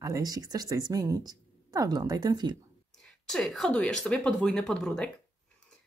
Ale jeśli chcesz coś zmienić, to oglądaj ten film. Czy hodujesz sobie podwójny podbródek?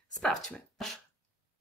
Sprawdźmy.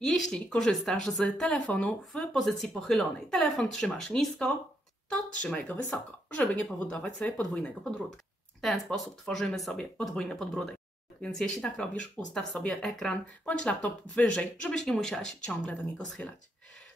Jeśli korzystasz z telefonu w pozycji pochylonej, telefon trzymasz nisko, to trzymaj go wysoko, żeby nie powodować sobie podwójnego podbródka. W ten sposób tworzymy sobie podwójny podbródek. Więc jeśli tak robisz, ustaw sobie ekran bądź laptop wyżej, żebyś nie musiała się ciągle do niego schylać.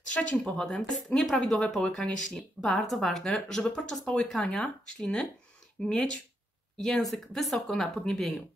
Trzecim powodem jest nieprawidłowe połykanie ślin. Bardzo ważne, żeby podczas połykania śliny mieć język wysoko na podniebieniu.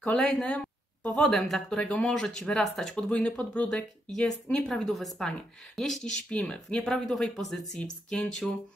Kolejnym powodem, dla którego może Ci wyrastać podwójny podbródek, jest nieprawidłowe spanie. Jeśli śpimy w nieprawidłowej pozycji, w zgięciu,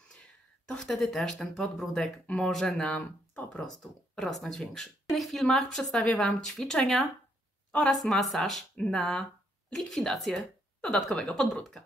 to wtedy też ten podbródek może nam po prostu rosnąć większy. W innych filmach przedstawię Wam ćwiczenia oraz masaż na likwidację dodatkowego podbródka.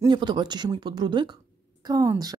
Nie podoba Ci się mój podbródek? Skądże?